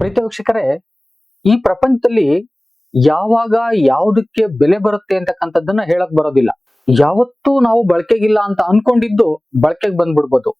ಪ್ರೀತಿ ವೀಕ್ಷಕರೇ, ಈ ಪ್ರಪಂಚದಲ್ಲಿ ಯಾವಾಗ ಯಾವುದಕ್ಕೆ ಬೆಲೆ ಬರುತ್ತೆ ಅಂತಕ್ಕಂಥದ್ದನ್ನ ಹೇಳಕ್ ಬರೋದಿಲ್ಲ. ಯಾವತ್ತೂ ನಾವು ಬಳಕೆಗಿಲ್ಲ ಅಂತ ಅನ್ಕೊಂಡಿದ್ದು ಬಳಕೆಗೆ ಬಂದ್ಬಿಡ್ಬೋದು.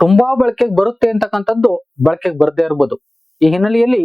ತುಂಬಾ ಬಳಕೆಗೆ ಬರುತ್ತೆ ಅಂತಕ್ಕಂಥದ್ದು ಬಳಕೆಗೆ ಬರದೇ ಇರ್ಬೋದು. ಈ ಹಿನ್ನೆಲೆಯಲ್ಲಿ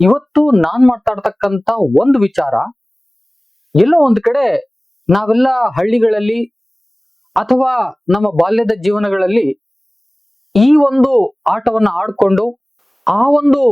ಇವತ್ತು ನಾನ್ ಮಾತಾಡ್ತಕ್ಕಂತ ಒಂದು ವಿಚಾರ, ಎಲ್ಲೋ ಒಂದ್ ಕಡೆ ನಾವೆಲ್ಲ ಹಳ್ಳಿಗಳಲ್ಲಿ ಅಥವಾ ನಮ್ಮ ಬಾಲ್ಯದ ಜೀವನಗಳಲ್ಲಿ ಈ ಒಂದು ಆಟವನ್ನ ಆಡ್ಕೊಂಡು, ಆ ಒಂದು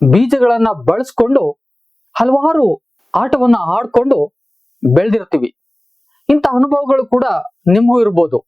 ಬೀಜಗಳನ್ನ ಬಳಸ್ಕೊಂಡು ಹಲವಾರು ಆಟವನ್ನ ಆಡ್ಕೊಂಡು ಬೆಳೆದಿರ್ತೀವಿ. ಇಂಥ ಅನುಭವಗಳು ಕೂಡ ನಿಮಗೂ ಇರ್ಬೋದು.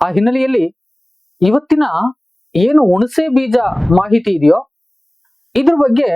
ಆ ಹಿನ್ನೆಲೆಯಲ್ಲಿ ಇವತ್ತಿನ ಏನು ಹುಣಸೆ ಬೀಜ ಮಾಹಿತಿ ಇದೆಯೋ, ಇದ್ರ ಬಗ್ಗೆ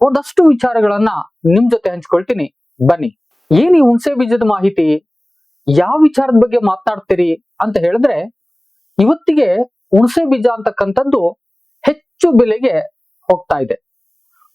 ಒಂದಷ್ಟು ವಿಚಾರಗಳನ್ನ ನಿಮ್ ಜೊತೆ ಹಂಚ್ಕೊಳ್ತೀನಿ. ಬನ್ನಿ. ಏನು ಈ ಹುಣಸೆ ಬೀಜದ ಮಾಹಿತಿ? ಯಾವ ವಿಚಾರದ ಬಗ್ಗೆ ಮಾತನಾಡ್ತೀರಿ ಅಂತ ಹೇಳಿದ್ರೆ, ಇವತ್ತಿಗೆ ಹುಣಸೆ ಬೀಜ ಅಂತಕ್ಕಂಥದ್ದು ಹೆಚ್ಚು ಬೆಲೆಗೆ ಹೋಗ್ತಾ ಇದೆ.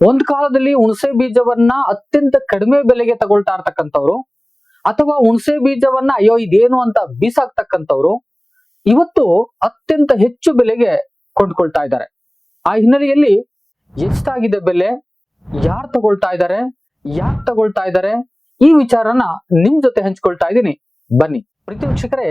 ಒಂದ್ ಕಾಲದಲ್ಲಿ ಹುಣಸೆ ಬೀಜವನ್ನ ಅತ್ಯಂತ ಕಡಿಮೆ ಬೆಲೆಗೆ ತಗೊಳ್ತಾ ಇರ್ತಕ್ಕಂಥವ್ರು, ಅಥವಾ ಹುಣಸೆ ಬೀಜವನ್ನ ಅಯ್ಯೋ ಇದೇನು ಅಂತ ಬೀಸಾಕ್ತಕ್ಕಂಥವ್ರು, ಇವತ್ತು ಅತ್ಯಂತ ಹೆಚ್ಚು ಬೆಲೆಗೆ ಕೊಂಡ್ಕೊಳ್ತಾ ಇದ್ದಾರೆ. ಆ ಹಿನ್ನೆಲೆಯಲ್ಲಿ ಎಷ್ಟಾಗಿದೆ ಬೆಲೆ? ಯಾರು ತಗೊಳ್ತಾ ಇದ್ದಾರೆ? ಯಾಕೆ ತಗೊಳ್ತಾ ಇದ್ದಾರೆ? ಈ ವಿಚಾರನ ನಿಮ್ ಜೊತೆ ಹಂಚ್ಕೊಳ್ತಾ ಇದ್ದೀನಿ. ಬನ್ನಿ. ಪ್ರೀತಿ ವೀಕ್ಷಕರೇ,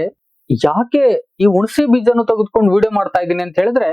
ಯಾಕೆ ಈ ಹುಣಸೆ ಬೀಜನ ತೆಗೆದುಕೊಂಡು ವಿಡಿಯೋ ಮಾಡ್ತಾ ಇದ್ದೀನಿ ಅಂತ ಹೇಳಿದ್ರೆ,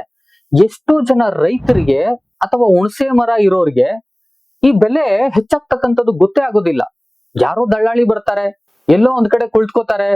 ಎಷ್ಟೋ ಜನ ರೈತರಿಗೆ ಅಥವಾ ಹುಣಸೆ ಮರ ಇರೋರಿಗೆ ಈ ಬೆಲೆ ಹೆಚ್ಚಾಗ್ತಕ್ಕಂಥದ್ದು ಗೊತ್ತೇ ಆಗೋದಿಲ್ಲ. ಯಾರೋ ದಳ್ಳಾಳಿ ಬರ್ತಾರೆ, ಎಲ್ಲೋ ಒಂದ್ ಕಡೆ ಕುಳಿತ್ಕೋತಾರೆ,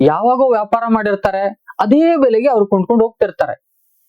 ಯಾವಾಗೋ ವ್ಯಾಪಾರ ಮಾಡಿರ್ತಾರೆ, ಅದೇ ಬೆಲೆಗೆ ಅವ್ರು ಕೊಂಡ್ಕೊಂಡು ಹೋಗ್ತಿರ್ತಾರೆ.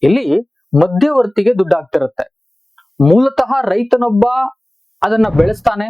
ಇಲ್ಲಿ ಮಧ್ಯವರ್ತಿಗೆ ದುಡ್ಡಾಗ್ತಿರುತ್ತೆ ಮೂಲತಃ ರೈತನೊಬ್ಬ ಅದನ್ನ ಬೆಳೆಸ್ತಾನೆ,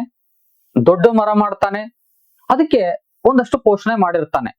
ದೊಡ್ಡ ಮರ ಮಾಡ್ತಾನೆ, ಅದಕ್ಕೆ ಒಂದಷ್ಟು ಪೋಷಣೆ ಮಾಡಿರ್ತಾನೆ.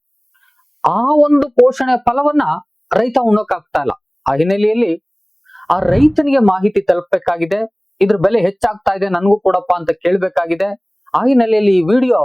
ಆ ಒಂದು ಪೋಷಣೆ ಫಲವನ್ನ ರೈತ ಉಣ್ಣೋಕಾಗ್ತಾ ಇಲ್ಲ. ಆ ಹಿನ್ನೆಲೆಯಲ್ಲಿ ಆ ರೈತನಿಗೆ ಮಾಹಿತಿ ತಲುಪಬೇಕಾಗಿದೆ. ಇದ್ರ ಬೆಲೆ ಹೆಚ್ಚಾಗ್ತಾ ಇದೆ, ನನಗೂ ಕೊಡಪ್ಪ ಅಂತ ಕೇಳ್ಬೇಕಾಗಿದೆ. ಆ ಹಿನ್ನೆಲೆಯಲ್ಲಿ ಈ ವಿಡಿಯೋ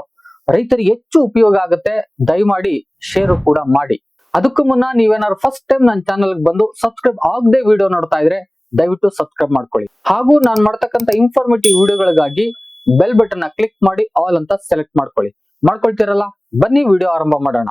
ರೈತರಿಗೆ ಹೆಚ್ಚು ಉಪಯೋಗ ಆಗುತ್ತೆ. ದಯಮಾಡಿ ಶೇರ್ ಕೂಡ ಮಾಡಿ. ಅದಕ್ಕೂ ಮುನ್ನ ನೀವೇನಾದ್ರು ಫಸ್ಟ್ ಟೈಮ್ ನನ್ನ ಚಾನಲ್ ಬಂದು ಸಬ್ಸ್ಕ್ರೈಬ್ ಆಗದೆ ವಿಡಿಯೋ ನೋಡ್ತಾ ಇದ್ರೆ ದಯವಿಟ್ಟು ಸಬ್ಸ್ಕ್ರೈಬ್ ಮಾಡ್ಕೊಳ್ಳಿ. ಹಾಗೂ ನಾನು ಮಾಡ್ತಕ್ಕಂಥ ಇನ್ಫಾರ್ಮೇಟಿವ್ ವಿಡಿಯೋಗಳಿಗಾಗಿ ಬೆಲ್ ಬಟನ್ ಕ್ಲಿಕ್ ಮಾಡಿ ಆಲ್ ಅಂತ ಸೆಲೆಕ್ಟ್ ಮಾಡ್ಕೊಳ್ಳಿ. ಮಾಡ್ಕೊಳ್ತೀರಲ್ಲ? ಬನ್ನಿ, ವಿಡಿಯೋ ಆರಂಭ ಮಾಡೋಣ.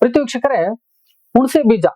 ಪ್ರತಿ ವೀಕ್ಷಕರೇ, ಹುಣಸೆ ಬೀಜ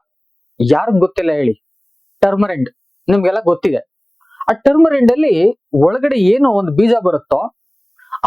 ಯಾರಿಗೂ ಗೊತ್ತಿಲ್ಲ ಹೇಳಿ? ಟರ್ಮರೆಂಡ್ ನಿಮ್ಗೆಲ್ಲ ಗೊತ್ತಿದೆ. ಆ ಟರ್ಮರಿಂಡ್ ಅಲ್ಲಿ ಒಳಗಡೆ ಏನು ಒಂದು ಬೀಜ ಬರುತ್ತೋ,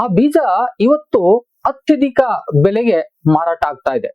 ಆ ಬೀಜ ಇವತ್ತು ಅತ್ಯಧಿಕ ಬೆಲೆಗೆ ಮಾರಾಟ ಆಗ್ತಾ ಇದೆ.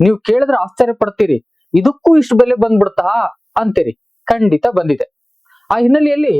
ನೀವು ಕೇಳಿದ್ರೆ ಆಶ್ಚರ್ಯ ಪಡ್ತೀರಿ. ಇದಕ್ಕೂ ಇಷ್ಟು ಬೆಲೆ ಬಂದ್ಬಿಡ್ತಾ ಅಂತೀರಿ. ಖಂಡಿತ ಬಂದಿದೆ. ಆ ಹಿನ್ನೆಲೆಯಲ್ಲಿ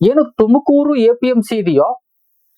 ಏನು Tumakuru A P M C ಇದೆಯೋ,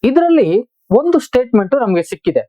ಇದರಲ್ಲಿ ಒಂದು ಸ್ಟೇಟ್ಮೆಂಟ್ ನಮಗೆ ಸಿಕ್ಕಿದೆ.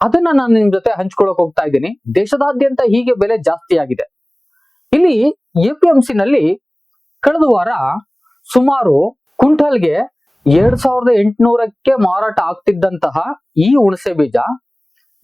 ಅದನ್ನ ನಾನು ನಿಮ್ ಜೊತೆ ಹಂಚ್ಕೊಳಕ್ ಹೋಗ್ತಾ ಇದ್ದೀನಿ. ದೇಶದಾದ್ಯಂತ ಹೀಗೆ ಬೆಲೆ ಜಾಸ್ತಿ ಆಗಿದೆ ಇಲ್ಲಿ ಎ ಪಿ ಎಂ ಸಿ ನಲ್ಲಿ ಕಳೆದ ವಾರ ಸುಮಾರು ಕುಂಟಲ್ಗೆ ಎರಡ್ ಸಾವಿರದ ಎಂಟುನೂರಕ್ಕೆ ಮಾರಾಟ ಆಗ್ತಿದ್ದಂತಹ ಈ ಹುಣಸೆ ಬೀಜ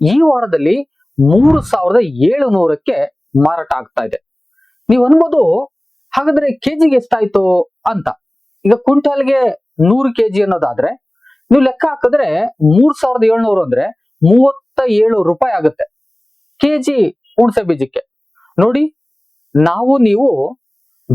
ಈ ವಾರದಲ್ಲಿ ಮೂರು ಸಾವಿರದ ಏಳುನೂರಕ್ಕೆ ಮಾರಾಟ ಆಗ್ತಾ ಇದೆ. ನೀವು ಅನ್ಬೋದು, ಹಾಗಾದ್ರೆ ಕೆಜಿಗೆ ಎಷ್ಟಾಯ್ತು ಅಂತ. ಈಗ ಕುಂಟಲ್ಗೆ ನೂರು ಕೆಜಿ ಅನ್ನೋದಾದ್ರೆ ನೀವು ಲೆಕ್ಕ ಹಾಕಿದ್ರೆ ಮೂರ್ ಸಾವಿರದ ಏಳ್ನೂರು ಅಂದ್ರೆ ಮೂವತ್ತ ಏಳು ರೂಪಾಯಿ ಆಗುತ್ತೆ. ಕೆಜಿ ಹುಣಸೆ ಬೀಜಕ್ಕೆ. ನೋಡಿ, ನಾವು ನೀವು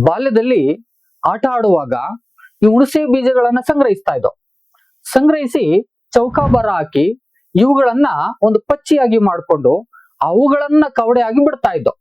ಬಾಲ್ಯದಲ್ಲಿ ಆಟ ಆಡುವಾಗ ಈ ಹುಣಸೆ ಬೀಜಗಳನ್ನ ಸಂಗ್ರಹಿಸ್ತಾ ಇದ್ದೋ. ಸಂಗ್ರಹಿಸಿ ಚೌಕಾಬಾರ ಹಾಕಿ ಇವುಗಳನ್ನ ಒಂದು ಪಚ್ಚಿಯಾಗಿ ಮಾಡಿಕೊಂಡು ಅವುಗಳನ್ನ ಕವಡೆಯಾಗಿ ಬಿಡ್ತಾ ಇದ್ದೋ.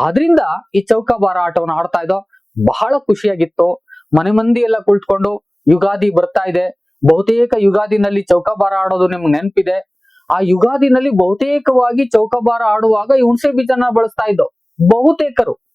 ಆದ್ರಿಂದ ಈ ಚೌಕಾಬಾರ ಆಟವನ್ನು ಆಡ್ತಾ ಇದ್ದೋ. ಬಹಳ ಖುಷಿಯಾಗಿತ್ತು. ಮನೆ ಮಂದಿ ಎಲ್ಲ ಕುಳಿತುಕೊಂಡು ಯುಗಾದಿ ಬರ್ತಾ ಇದೆ. ಬಹುತೇಕ ಯುಗಾದಿನಲ್ಲಿ ಚೌಕಾಬಾರ ಆಡೋದು ನಿಮ್ಗೆ ನೆನಪಿದೆ. ಆ ಯುಗಾದಿನಲ್ಲಿ ಬಹುತೇಕವಾಗಿ ಚೌಕಾಬಾರ ಆಡುವಾಗ ಈ ಹುಣಸೆ ಬೀಜನ ಬಳಸ್ತಾ ಇದ್ದೋ. ಬಹುತೇಕರು.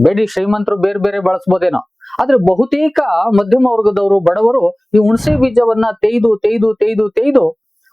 ಬೇಡಿ, ಶ್ರೀಮಂತರು ಬೇರೆ ಬೇರೆ ಬಳಸ್ಬೋದೇನೋ. ಆದ್ರೆ ಬಹುತೇಕ ಮಧ್ಯಮ ವರ್ಗದವರು, ಬಡವರು ಈ ಹುಣಸೆ ಬೀಜವನ್ನ ತೆಯ್ದು ತೆಯ್ದು ತೆಯ್ದು ತೆಯ್ದು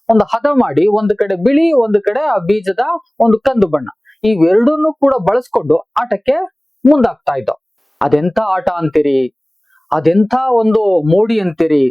ಒಂದು ಹದ ಮಾಡಿ ಒಂದು ಕಡೆ ಬಿಳಿ, ಒಂದು ಕಡೆ ಆ ಬೀಜದ ಒಂದು ಕಂದು ಬಣ್ಣ. ಇವೆರಡನ್ನೂ ಕೂಡ ಬಳಸ್ಕೊಂಡು ಆಟಕ್ಕೆ ಮುಂದಾಗ್ತಾ ಇದ್ದವು ಅದೆಂತ ಆಟ ಅಂತೀರಿ? ಅದೆಂತ ಒಂದು ಮೋಡಿ ಅಂತೀರಿ?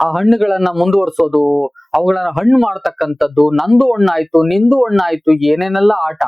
ಆ ಹಣ್ಣುಗಳನ್ನ ಮುಂದುವರಿಸೋದು, ಅವುಗಳನ್ನ ಹಣ್ಣು ಮಾಡ್ತಕ್ಕಂಥದ್ದು ನಂದು ಹಣ್ಣಾಯ್ತು, ನಿಂದು ಹಣ್ಣಾಯ್ತು, ಏನೇನೆಲ್ಲ ಆಟ.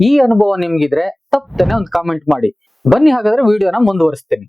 ಈ ಅನುಭವ ನಿಮ್ಗಿದ್ರೆ ತಪ್ಪೇನೆ ಒಂದು ಕಾಮೆಂಟ್ ಮಾಡಿ. ಬನ್ನಿ ಹಾಗಾದ್ರೆ ವಿಡಿಯೋನ ಮುಂದುವರಿಸ್ತೇನೆ.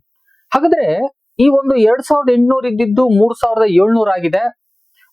ಹಾಗಾದ್ರೆ ಈ ಒಂದು ಎರಡ್ ಸಾವಿರದ ಎಂಟುನೂರ ಇದ್ದಿದ್ದು ಮೂರ್ ಸಾವಿರದ ಏಳ್ನೂರ ಆಗಿದೆ.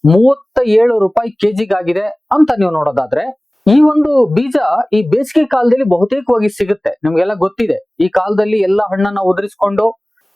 ಮೂವತ್ತ ಏಳು ರೂಪಾಯಿ ಕೆಜಿಗಾಗಿದೆ ಅಂತ ನೀವು ನೋಡೋದಾದ್ರೆ ಈ ಒಂದು ಬೀಜ ಈ ಬೇಸಿಗೆ ಕಾಲದಲ್ಲಿ ಬಹುತೇಕವಾಗಿ ಸಿಗುತ್ತೆ. ನಿಮ್ಗೆಲ್ಲ ಗೊತ್ತಿದೆ. ಈ ಕಾಲದಲ್ಲಿ ಎಲ್ಲ ಹಣ್ಣನ್ನ ಉದುರಿಸಿಕೊಂಡು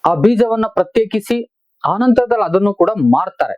ಆ ಬೀಜವನ್ನ ಪ್ರತ್ಯೇಕಿಸಿ ಆನಂತರದಲ್ಲಿ ಅದನ್ನು ಕೂಡ ಮಾರ್ತಾರೆ.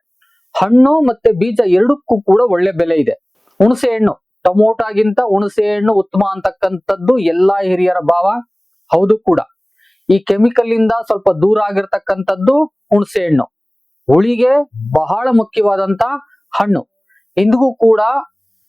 ಹಣ್ಣು ಮತ್ತೆ ಬೀಜ ಎರಡಕ್ಕೂ ಕೂಡ ಒಳ್ಳೆ ಬೆಲೆ ಇದೆ. ಹುಣಸೆ ಹಣ್ಣು ಟೊಮೊಟೊಗಿಂತ ಹುಣಸೆ ಹಣ್ಣು ಉತ್ತಮ ಅಂತಕ್ಕಂಥದ್ದು ಎಲ್ಲಾ ಹಿರಿಯರ ಭಾವ. ಹೌದು ಕೂಡ. ಈ ಕೆಮಿಕಲ್ ಇಂದ ಸ್ವಲ್ಪ ದೂರ ಆಗಿರ್ತಕ್ಕಂಥದ್ದು ಹುಣಸೆ ಹಣ್ಣು. ಹುಳಿಗೆ ಬಹಳ ಮುಖ್ಯವಾದಂತ ಹಣ್ಣು. ಇಂದಿಗೂ ಕೂಡ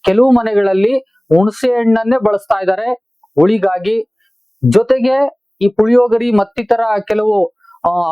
ಕೆಲವು ಮನೆಗಳಲ್ಲಿ ಹುಣಸೆ ಹಣ್ಣನ್ನೇ ಬಳಸ್ತಾ ಇದ್ದಾರೆ. ಹುಳಿಗಾಗಿ ಜೊತೆಗೆ ಈ ಪುಳಿಯೋಗರಿ ಮತ್ತಿತರ ಕೆಲವು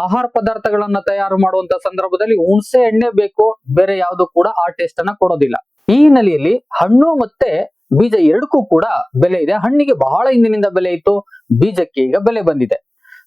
ಆಹಾರ ಪದಾರ್ಥಗಳನ್ನ ತಯಾರು ಮಾಡುವಂತ ಸಂದರ್ಭದಲ್ಲಿ ಹುಣಸೆ ಎಣ್ಣೆ ಬೇಕು. ಬೇರೆ ಯಾವುದು ಕೂಡ ಆ ಟೇಸ್ಟ್ ಅನ್ನ ಕೊಡೋದಿಲ್ಲ. ಈ ಹಿನ್ನೆಲೆಯಲ್ಲಿ ಹಣ್ಣು ಮತ್ತೆ ಬೀಜ ಎರಡಕ್ಕೂ ಕೂಡ ಬೆಲೆ ಇದೆ. ಹಣ್ಣಿಗೆ ಬಹಳ ಹಿಂದಿನಿಂದ ಬೆಲೆ ಇತ್ತು. ಬೀಜಕ್ಕೆ ಈಗ ಬೆಲೆ ಬಂದಿದೆ.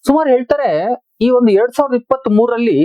ಸುಮಾರು ಹೇಳ್ತಾರೆ, ಈ ಒಂದು ಎರಡ್ ಸಾವಿರದ ಇಪ್ಪತ್ತ್ ಮೂರಲ್ಲಿ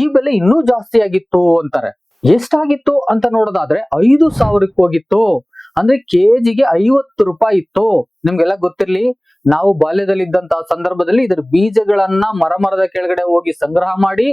ಈ ಬೆಲೆ ಇನ್ನೂ ಜಾಸ್ತಿ ಆಗಿತ್ತು ಅಂತಾರೆ. ಎಷ್ಟಾಗಿತ್ತು ಅಂತ ನೋಡೋದಾದ್ರೆ, ಐದು ಸಾವಿರಕ್ಕೆ ಹೋಗಿತ್ತು. ಅಂದ್ರೆ ಕೆಜಿಗೆ ಐವತ್ತು ರೂಪಾಯಿ ಇತ್ತು. ನಿಮ್ಗೆಲ್ಲ ಗೊತ್ತಿರ್ಲಿ, ನಾವು ಬಾಲ್ಯದಲ್ಲಿದ್ದಂತಹ ಸಂದರ್ಭದಲ್ಲಿ ಇದರ ಬೀಜಗಳನ್ನ ಮರ ಮರದ ಕೆಳಗಡೆ ಹೋಗಿ ಸಂಗ್ರಹ ಮಾಡಿ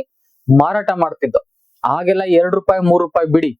ಮಾರಾಟ ಮಾಡ್ತಿದ್ದು. ಆಗೆಲ್ಲ ಎರಡು ರೂಪಾಯಿ, ಮೂರು ರೂಪಾಯಿ ಬಿಡಿ.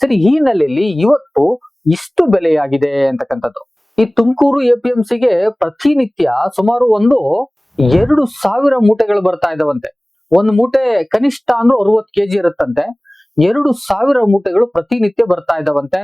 ಸರಿ, ಈ ನೆಲೆಯಲ್ಲಿ ಇವತ್ತು ಇಷ್ಟು ಬೆಲೆಯಾಗಿದೆ ಅಂತಕ್ಕಂಥದ್ದು. ಈ ತುಮಕೂರು ಎಪಿಎಂಸಿಗೆ ಪ್ರತಿನಿತ್ಯ ಸುಮಾರು ಒಂದು ಎರಡು ಸಾವಿರ ಮೂಟೆಗಳು ಬರ್ತಾ ಇದಾವಂತೆ. ಒಂದು ಮೂಟೆ ಕನಿಷ್ಠ ಅಂದ್ರೆ ಅರವತ್ತು ಕೆಜಿ ಇರುತ್ತಂತೆ. ಎರಡು ಸಾವಿರ ಮೂಟೆಗಳು ಪ್ರತಿನಿತ್ಯ ಬರ್ತಾ ಇದಾವಂತೆ.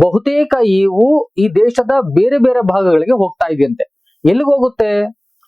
ಬಹುತೇಕ ಇವು ಈ ದೇಶದ ಬೇರೆ ಬೇರೆ ಭಾಗಗಳಿಗೆ ಹೋಗ್ತಾ ಇದೆಯಂತೆ. ಎಲ್ಲಿಗೆ ಹೋಗುತ್ತೆ?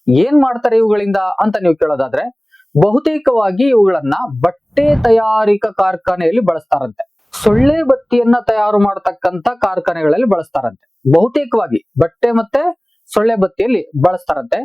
ಏನ್ ಮಾಡ್ತಾರೆ ಇವುಗಳಿಂದ ಅಂತ ನೀವು ಕೇಳೋದಾದ್ರೆ, ಬಹುತೇಕವಾಗಿ ಇವುಗಳನ್ನ ಬಟ್ಟೆ ತಯಾರಿಕಾ ಕಾರ್ಖಾನೆಯಲ್ಲಿ ಬಳಸ್ತಾರಂತೆ. ಸೊಳ್ಳೆ ಬತ್ತಿಯನ್ನ ತಯಾರು ಮಾಡತಕ್ಕಂತ ಕಾರ್ಖಾನೆಗಳಲ್ಲಿ ಬಳಸ್ತಾರಂತೆ. ಬಹುತೇಕವಾಗಿ ಬಟ್ಟೆ ಮತ್ತೆ ಸೊಳ್ಳೆ ಬತ್ತಿಯಲ್ಲಿ ಬಳಸ್ತಾರಂತೆ.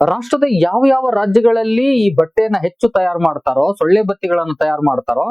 ರಾಷ್ಟ್ರದ ಯಾವ ಯಾವ ರಾಜ್ಯಗಳಲ್ಲಿ ಈ ಬಟ್ಟೆಯನ್ನ ಹೆಚ್ಚು ತಯಾರು ಮಾಡ್ತಾರೋ, ಸೊಳ್ಳೆ ಬತ್ತಿಗಳನ್ನು ತಯಾರು ಮಾಡ್ತಾರೋ,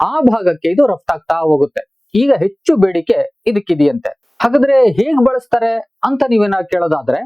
ಆ ಭಾಗಕ್ಕೆ ಇದು ರಫ್ತಾಗ್ತಾ ಹೋಗುತ್ತೆ. ಈಗ ಹೆಚ್ಚು ಬೇಡಿಕೆ ಇದಕ್ಕಿದೆಯಂತೆ. ಹಾಗಾದ್ರೆ ಹೇಗ್ ಬಳಸ್ತಾರೆ ಅಂತ ನೀವೇನ ಕೇಳೋದಾದ್ರೆ,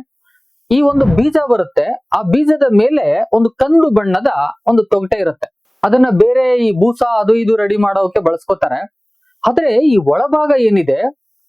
ಈ ಒಂದು ಬೀಜ ಬರುತ್ತೆ. ಆ ಬೀಜದ ಮೇಲೆ ಒಂದು ಕಂದು ಬಣ್ಣದ ಒಂದು ತೊಗಟೆ ಇರುತ್ತೆ. ಅದನ್ನ ಬೇರೆ ಈ ಬೂಸ ಅದು ಇದು ರೆಡಿ ಮಾಡೋಕೆ ಬಳಸ್ಕೋತಾರೆ. ಆದ್ರೆ ಈ ಒಳಭಾಗ ಏನಿದೆ?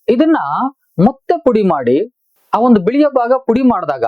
ಇದನ್ನ ಮತ್ತೆ ಪುಡಿ ಮಾಡಿ, ಆ ಒಂದು ಬಿಳಿಯ ಭಾಗ ಪುಡಿ ಮಾಡಿದಾಗ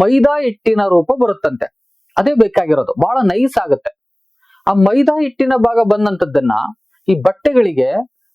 ಮೈದಾ ಹಿಟ್ಟಿನ ರೂಪ ಬರುತ್ತಂತೆ. ಅದೇ ಬೇಕಾಗಿರೋದು. ಬಹಳ ನೈಸ್ ಆಗುತ್ತೆ. ಆ ಮೈದಾ ಹಿಟ್ಟಿನ ಭಾಗ ಬಂದಂತದ್ದನ್ನ ಈ ಬಟ್ಟೆಗಳಿಗೆ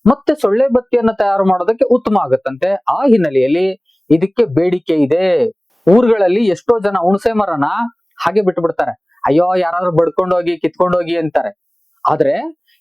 ಮತ್ತೆ ಸೊಳ್ಳೆ ಬತ್ತಿಯನ್ನ ತಯಾರು ಮಾಡೋದಕ್ಕೆ ಉತ್ತಮ ಆಗುತ್ತಂತೆ. ಆ ಹಿನ್ನೆಲೆಯಲ್ಲಿ ಇದಕ್ಕೆ ಬೇಡಿಕೆ ಇದೆ. ಊರುಗಳಲ್ಲಿ ಎಷ್ಟೋ ಜನ ಹುಣಸೆ ಮರನ ಹಾಗೆ ಬಿಟ್ಟು ಬಿಡ್ತಾರೆ ಅಯ್ಯೋ, ಯಾರಾದ್ರೂ ಬಡ್ಕೊಂಡೋಗಿ, ಕಿತ್ಕೊಂಡೋಗಿ ಅಂತಾರೆ. ಆದ್ರೆ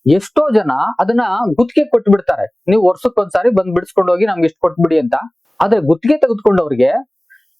ಎಷ್ಟೋ ಜನ ಅದನ್ನ ಗುತ್ತಿಗೆ ಕೊಟ್ಟು ಬಿಡ್ತಾರೆ ನೀವು ವರ್ಷಕ್ಕೊಂದ್ಸಾರಿ ಬಂದ್ ಬಿಡಿಸ್ಕೊಂಡು ಹೋಗಿ ನಮ್ಗೆ ಇಷ್ಟು ಕೊಟ್ಬಿಡಿ ಅಂತ. ಆದ್ರೆ ಗುತ್ತಿಗೆ ತೆಗೆದುಕೊಂಡವ್ರಿಗೆ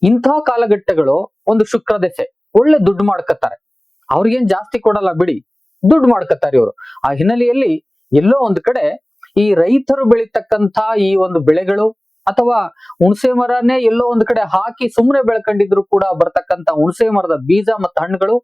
ಇಂತಹ ಕಾಲಘಟ್ಟಗಳು ಒಂದು ಶುಕ್ರ ದೆಸೆ. ಒಳ್ಳೆ ದುಡ್ಡು ಮಾಡ್ಕತ್ತಾರೆ. ಅವ್ರಿಗೇನ್ ಜಾಸ್ತಿ ಕೊಡಲ್ಲ ಬಿಡಿ. ದುಡ್ಡು ಮಾಡ್ಕತ್ತಾರೆ ಇವರು. ಆ ಹಿನ್ನೆಲೆಯಲ್ಲಿ ಎಲ್ಲೋ ಒಂದ್ ಕಡೆ ಈ ರೈತರು ಬೆಳಿತಕ್ಕಂತ ಈ ಒಂದು ಬೆಳೆಗಳು ಅಥವಾ ಹುಣಸೆ ಮರನೇ ಎಲ್ಲೋ ಒಂದ್ ಕಡೆ ಹಾಕಿ ಸುಮ್ಮನೆ ಬೆಳ್ಕೊಂಡಿದ್ರು ಕೂಡ ಬರ್ತಕ್ಕಂತ ಹುಣಸೆ ಮರದ ಬೀಜ ಮತ್ತು ಹಣ್ಣುಗಳು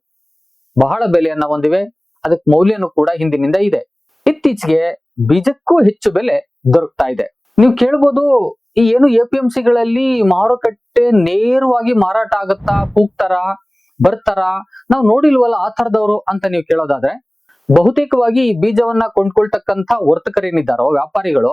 ಬಹಳ ಬೆಲೆಯನ್ನ ಹೊಂದಿವೆ. ಅದಕ್ಕೆ ಮೌಲ್ಯನೂ ಕೂಡ ಹಿಂದಿನಿಂದ ಇದೆ. ಇತ್ತೀಚೆಗೆ ಬೀಜಕ್ಕೂ ಹೆಚ್ಚು ಬೆಲೆ ದೊರಕ್ತಾ ಇದೆ. ನೀವು ಕೇಳ್ಬೋದು, ಈ ಏನು ಎ ಪಿ ಎಂ ಸಿಗಳಲ್ಲಿ ಮಾರುಕಟ್ಟೆ ನೇರವಾಗಿ ಮಾರಾಟ ಆಗತ್ತಾ, ಕೂಗ್ತಾರ, ಬರ್ತಾರ? ನಾವು ನೋಡಿಲ್ವಲ್ಲ ಆ ತರದವರು ಅಂತ ನೀವು ಕೇಳೋದಾದ್ರೆ, ಬಹುತೇಕವಾಗಿ ಈ ಬೀಜವನ್ನ ಕೊಂಡ್ಕೊಳ್ತಕ್ಕಂತ ವರ್ತಕರೇನಿದ್ದಾರೋ ವ್ಯಾಪಾರಿಗಳು,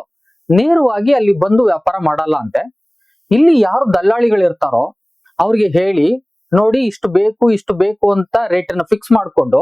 ನೇರವಾಗಿ ಅಲ್ಲಿ ಬಂದು ವ್ಯಾಪಾರ ಮಾಡಲ್ಲ ಅಂತೆ. ಇಲ್ಲಿ ಯಾರು ದಲ್ಲಾಳಿಗಳು ಇರ್ತಾರೋ ಅವ್ರಿಗೆ ಹೇಳಿ, ನೋಡಿ, ಇಷ್ಟು ಬೇಕು ಇಷ್ಟು ಬೇಕು ಅಂತ ರೇಟ್ ಅನ್ನ ಫಿಕ್ಸ್ ಮಾಡ್ಕೊಂಡು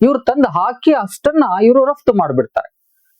ಇವ್ರು ತಂದು ಹಾಕಿ ಅಷ್ಟನ್ನ ಇವರು ರಫ್ತು ಮಾಡಿಬಿಡ್ತಾರೆ.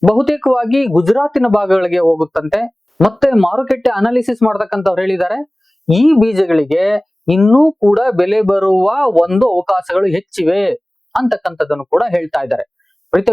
ಬಹುತೇಕವಾಗಿ ಗುಜರಾತಿನ ಭಾಗಗಳಿಗೆ ಹೋಗುತ್ತಂತೆ, ಮತ್ತೆ ಮಾರುಕಟ್ಟೆ ಅನಾಲಿಸಿಸ್ ಮಾಡ್ತಕ್ಕಂಥವ್ರು ಹೇಳಿದ್ದಾರೆ, ಈ ಬೀಜಗಳಿಗೆ ಇನ್ನೂ ಕೂಡ ಬೆಲೆ ಬರುವ ಒಂದು ಅವಕಾಶಗಳು ಹೆಚ್ಚಿವೆ ಅಂತಕ್ಕಂಥದ್ದನ್ನು ಕೂಡ ಹೇಳ್ತಾ ಇದ್ದಾರೆ. ಪ್ರೀತ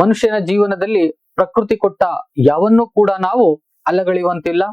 ಮನುಷ್ಯನ ಜೀವನದಲ್ಲಿ ಪ್ರಕೃತಿ ಕೊಟ್ಟ ಯಾವನ್ನೂ ಕೂಡ ನಾವು ಅಲ್ಲಗಳೆಯುವಂತಿಲ್ಲ.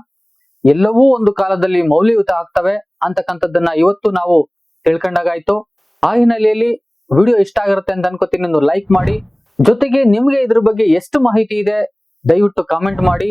ಎಲ್ಲವೂ ಒಂದು ಕಾಲದಲ್ಲಿ ಮೌಲ್ಯಯುತ ಆಗ್ತವೆ ಅಂತಕ್ಕಂಥದ್ದನ್ನ ಇವತ್ತು ನಾವು ತಿಳ್ಕೊಂಡಾಗಾಯ್ತು. ಆ ಹಿನ್ನೆಲೆಯಲ್ಲಿ ವಿಡಿಯೋ ಇಷ್ಟ ಆಗಿರುತ್ತೆ ಅಂತ ಅನ್ಕೋತೀನಿ, ಒಂದು ಲೈಕ್ ಮಾಡಿ. ಜೊತೆಗೆ ನಿಮ್ಗೆ ಇದ್ರ ಬಗ್ಗೆ ಎಷ್ಟು ಮಾಹಿತಿ ಇದೆ, ದಯವಿಟ್ಟು ಕಾಮೆಂಟ್ ಮಾಡಿ.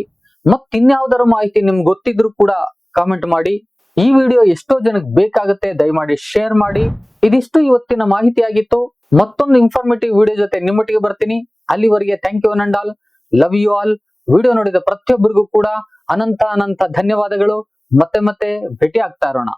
ಮತ್ತಿನ್ಯಾವ್ದಾರ ಮಾಹಿತಿ ನಿಮ್ಗೆ ಗೊತ್ತಿದ್ರು ಕೂಡ ಕಾಮೆಂಟ್ ಮಾಡಿ. ಈ ವಿಡಿಯೋ ಎಷ್ಟೋ ಜನಕ್ಕೆ ಬೇಕಾಗುತ್ತೆ, ದಯಮಾಡಿ ಶೇರ್ ಮಾಡಿ. ಇದಿಷ್ಟು ಇವತ್ತಿನ ಮಾಹಿತಿ ಆಗಿತ್ತು. ಮತ್ತೊಂದು ಇನ್ಫಾರ್ಮೇಟಿವ್ ವಿಡಿಯೋ ಜೊತೆ ನಿಮ್ಮೊಟ್ಟಿಗೆ ಬರ್ತೀನಿ. ಅಲ್ಲಿವರೆಗೆ thank you and all love you all video ನೋಡಿದ ಪ್ರತಿಯೊಬ್ಬರಿಗೂ ಕೂಡ ಅನಂತ ಅನಂತ ಧನ್ಯವಾದಗಳು. ಮತ್ತೆ ಮತ್ತೆ ಭೇಟಿ ಆಗ್ತಾ ಇರೋಣ.